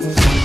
Stay!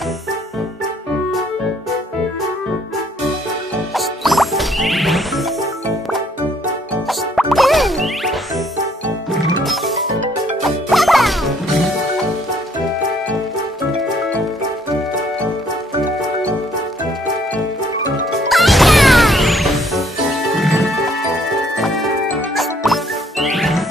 Bye.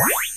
What?